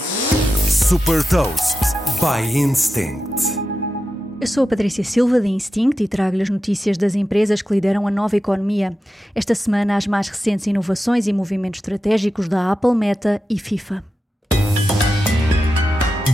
Super Toast by Instinct. Eu sou a Patrícia Silva da Instinct e trago-lhe as notícias das empresas que lideram a nova economia. Esta semana, as mais recentes inovações e movimentos estratégicos da Apple, Meta e FIFA.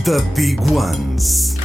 The Big Ones.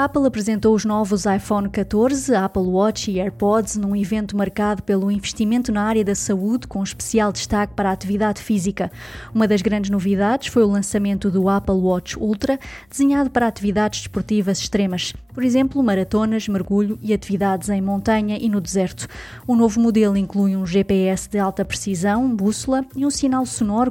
A Apple apresentou os novos iPhone 14, Apple Watch e AirPods num evento marcado pelo investimento na área da saúde, com especial destaque para a atividade física. Uma das grandes novidades foi o lançamento do Apple Watch Ultra, desenhado para atividades desportivas extremas, por exemplo, maratonas, mergulho e atividades em montanha e no deserto. O novo modelo inclui um GPS de alta precisão, bússola e um sinal sonoro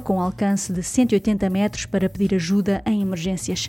com alcance de 180 metros para pedir ajuda em emergências.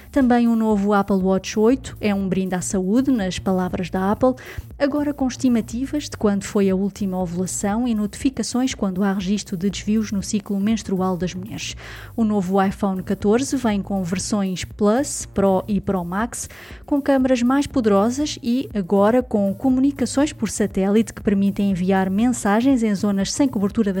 Também o um novo Apple Watch 8 é um brinde à saúde, nas palavras da Apple, agora com estimativas de quando foi a última ovulação e notificações quando há registro de desvios no ciclo menstrual das mulheres. O novo iPhone 14 vem com versões Plus, Pro e Pro Max, com câmaras mais poderosas e agora com comunicações por satélite que permitem enviar mensagens em zonas sem cobertura da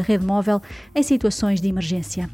rede móvel em situações de emergência.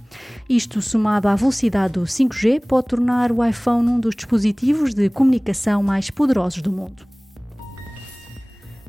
Isto, somado à velocidade do 5G, pode tornar o iPhone um dos dispositivos de comunicação mais poderosos do mundo.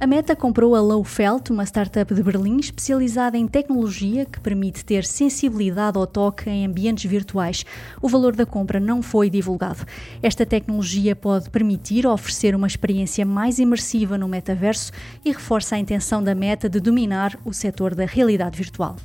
A Meta comprou a Lowfelt, uma startup de Berlim especializada em tecnologia que permite ter sensibilidade ao toque em ambientes virtuais. O valor da compra não foi divulgado. Esta tecnologia pode permitir oferecer uma experiência mais imersiva no metaverso e reforça a intenção da Meta de dominar o setor da realidade virtual.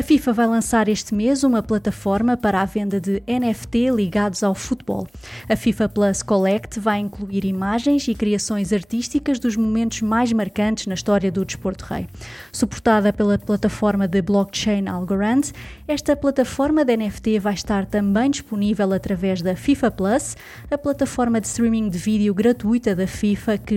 A FIFA vai lançar este mês uma plataforma para a venda de NFT ligados ao futebol. A FIFA Plus Collect vai incluir imagens e criações artísticas dos momentos mais marcantes na história do desporto rei. Suportada pela plataforma de blockchain Algorand, esta plataforma de NFT vai estar também disponível através da FIFA Plus, a plataforma de streaming de vídeo gratuita da FIFA que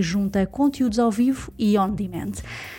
junta conteúdos ao vivo e on demand.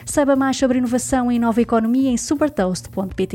Saiba mais sobre inovação e nova economia em supertoast.pt.